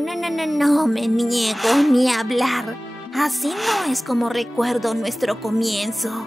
no, no, no, no, no, me niego ni a hablar. Así no es como recuerdo nuestro comienzo.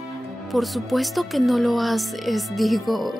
Por supuesto que no lo haces, digo.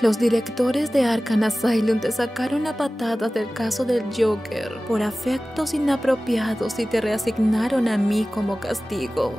Los directores de Arkham Asylum te sacaron a patadas del caso del Joker por afectos inapropiados y te reasignaron a mí como castigo.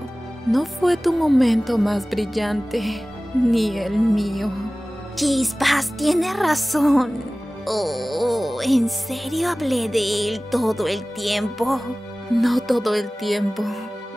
No fue tu momento más brillante, ni el mío. Chispas, tiene razón. Oh, ¿en serio hablé de él todo el tiempo? No todo el tiempo.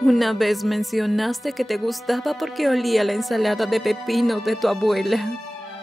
Una vez mencionaste que te gustaba porque olía la ensalada de pepino de tu abuela.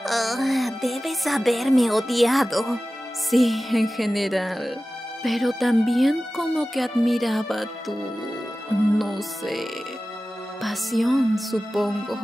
Ah, debes haberme odiado. Sí, en general. Pero también como que admiraba tu... no sé... pasión, supongo.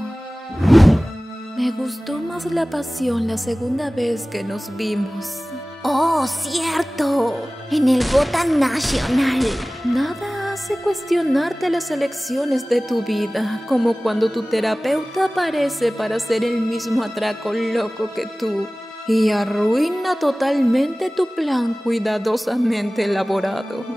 Me gustó más la pasión la segunda vez que nos vimos. Oh, cierto. En el Gotham National. Nada hace cuestionarte las elecciones de tu vida, como cuando tu terapeuta aparece para hacer el mismo atraco loco que tú y arruina totalmente tu plan cuidadosamente elaborado.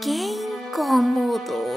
¡Qué incómodo!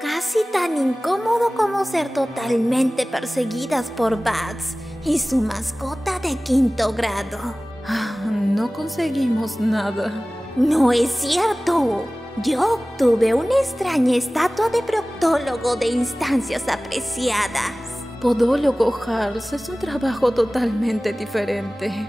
Casi tan incómodo como ser totalmente perseguidas por Bats y su mascota de quinto grado. Ah, no conseguimos nada. No es cierto. Yo obtuve una extraña estatua de proctólogo de instancias apreciadas. Podólogo Harls es un trabajo totalmente diferente.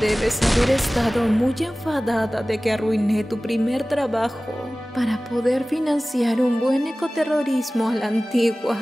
Debes haber estado muy enfadada de que arruiné tu primer trabajo para poder financiar un buen ecoterrorismo a la antigua.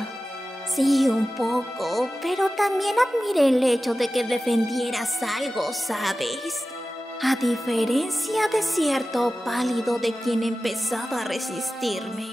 Sí, un poco, pero también admiré el hecho de que defendieras algo, ¿sabes? A diferencia de cierto pálido de quien empezaba a resistirme.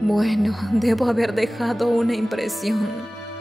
Bueno, debo haber dejado una impresión,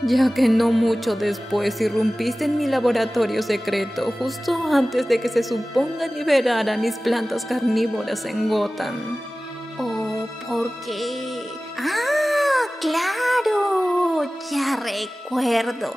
ya que no mucho después irrumpiste en mi laboratorio secreto justo antes de que se suponga liberar a mis plantas carnívoras en Gotham. ¿O por qué? ¡Ah! claro, ya recuerdo.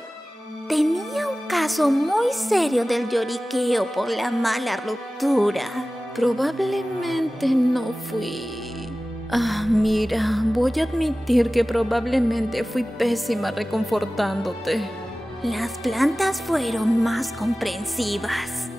Tenía un caso muy serio del lloriqueo por la mala ruptura. Probablemente no fui. Ah, mira, voy a admitir que probablemente fui pésima reconfortándote. Las plantas fueron más comprensivas.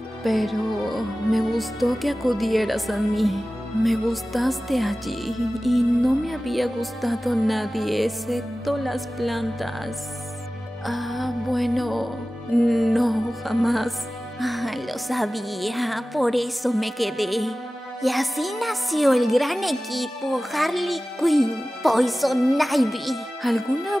Pero me gustó que acudieras a mí. Me gustaste allí y no me había gustado nadie excepto las plantas. Ah, bueno, no, jamás. Ah, lo sabía, por eso me quedé. Y así nació el gran equipo Harley Quinn, Poison Ivy. Alguna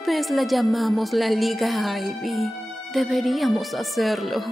vez la llamamos la Liga Ivy. Deberíamos hacerlo.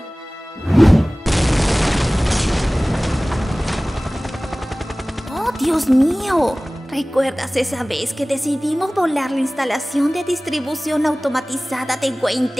Dios mío, ¿recuerdas esa vez que decidimos volar la instalación de distribución automatizada de Wayne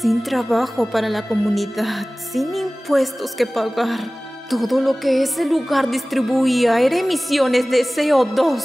Sin trabajo para la comunidad, sin impuestos que pagar. Todo lo que ese lugar distribuía era emisiones de CO2.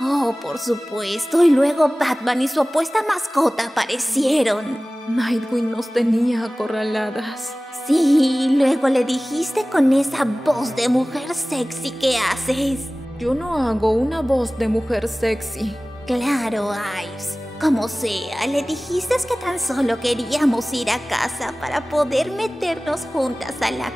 Oh, por supuesto, y luego Batman y su apuesta mascota aparecieron. Nightwing nos tenía acorraladas. Sí, luego le dijiste con esa voz de mujer sexy que haces. Yo no hago una voz de mujer sexy. Claro, Ives. Como sea, le dijiste que tan solo queríamos ir a casa para poder meternos juntas a la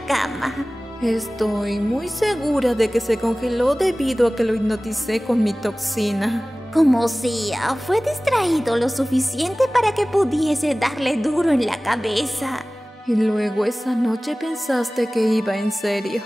cama. Estoy muy segura de que se congeló debido a que lo hipnoticé con mi toxina. Como sea, fue distraído lo suficiente para que pudiese darle duro en la cabeza. Y luego esa noche pensaste que iba en serio.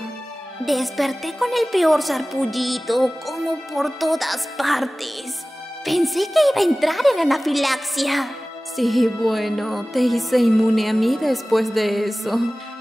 Desperté con el peor sarpullito, como por todas partes. Pensé que iba a entrar en anafilaxia. Sí, bueno, te hice inmune a mí después de eso.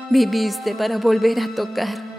Viviste para volver a tocar.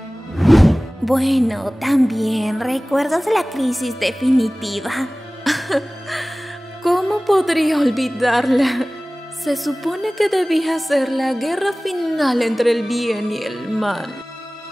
Bueno, también recuerdas la crisis definitiva. ¿Cómo podría olvidarla? Se supone que debía ser la guerra final entre el bien y el mal.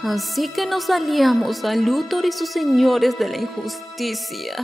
Así que nos aliamos a Luthor y sus señores de la injusticia.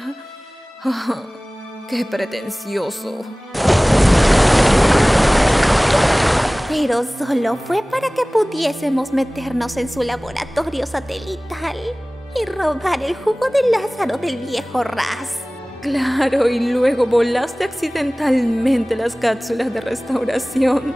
¡Qué pretencioso! Pero solo fue para que pudiésemos meternos en su laboratorio satelital y robar el jugo de Lázaro del viejo Raz. Claro, y luego volaste accidentalmente las cápsulas de restauración,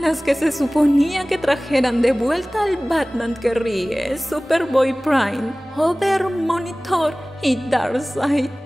las que se suponía que trajeran de vuelta al Batman que ríe, Superboy Prime, Over Monitor y Darkseid.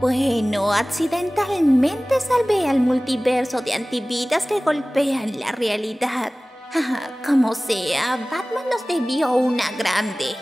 Bueno, accidentalmente salvé al multiverso de antividas que golpean la realidad. Como sea, Batman nos debió una grande.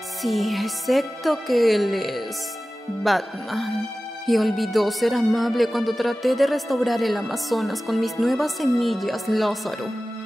Sí, excepto que él es Batman. Y olvidó ser amable cuando traté de restaurar el Amazonas con mis nuevas semillas, Lázaro.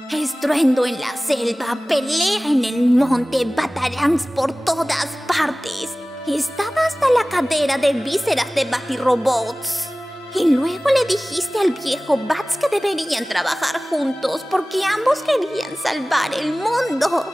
Estruendo en la selva, pelea en el monte, batarangs por todas partes. Estaba hasta la cadera de vísceras de Batirobots. Y luego le dijiste al viejo Bats que deberían trabajar juntos porque ambos querían salvar el mundo.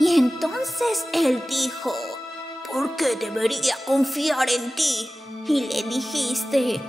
Y entonces él dijo, ¿por qué debería confiar en ti? Y le dijiste,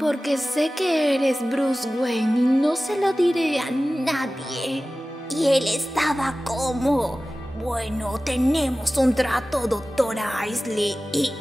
porque sé que eres Bruce Wayne y no se lo diré a nadie. Y él estaba como, bueno, tenemos un trato, doctora Isley. Y...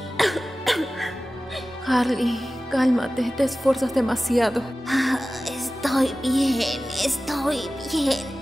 Harley, cálmate, te esfuerzas demasiado. Ah, estoy bien, estoy bien.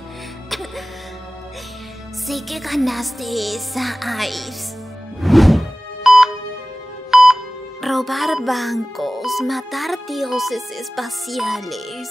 Sé que ganaste esa, Ives. Robar bancos, matar dioses espaciales,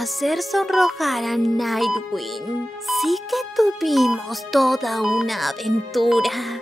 hacer sonrojar a Nightwing. Sí que tuvimos toda una aventura.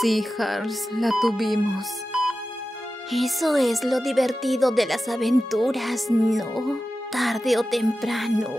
Sí, Harls, la tuvimos. Eso es lo divertido de las aventuras, ¿no? Tarde o temprano,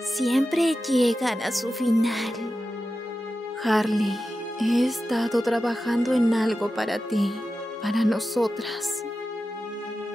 siempre llegan a su final. Harley, he estado trabajando en algo para ti para nosotras.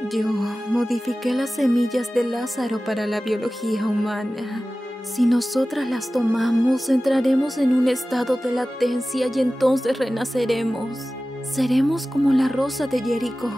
Yo modifiqué las semillas de Lázaro para la biología humana. Si nosotras las tomamos, entraremos en un estado de latencia y entonces renaceremos. Seremos como la rosa de Jericó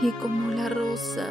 y como la rosa,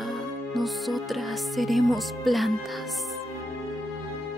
nosotras seremos plantas.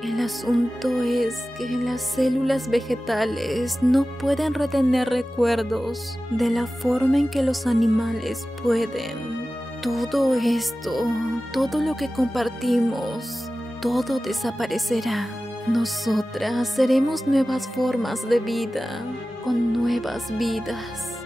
El asunto es que las células vegetales no pueden retener recuerdos de la forma en que los animales pueden. Todo esto, todo lo que compartimos, todo desaparecerá. Nosotras seremos nuevas formas de vida, con nuevas vidas.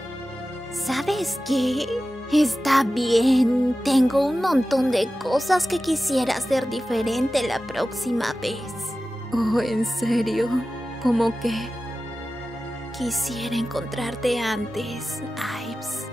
¿Sabes qué? Está bien, tengo un montón de cosas que quisiera hacer diferente la próxima vez. Oh, ¿en serio? ¿Cómo qué? Quisiera encontrarte antes, Ives.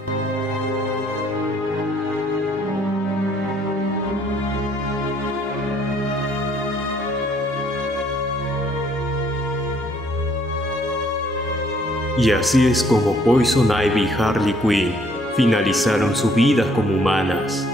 Y así es como Poison Ivy y Harley Quinn finalizaron su vida como humanas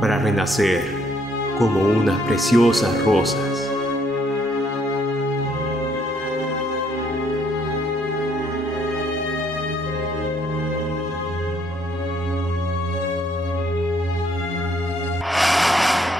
para renacer como unas preciosas rosas.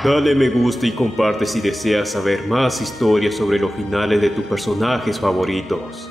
Dale me gusta y comparte si deseas saber más historias sobre los finales de tus personajes favoritos.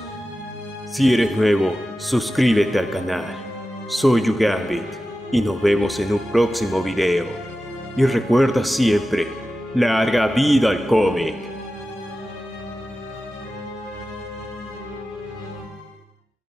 Si eres nuevo, suscríbete al canal. Soy Yugambit y nos vemos en un próximo video. Y recuerda siempre, larga vida al cómic.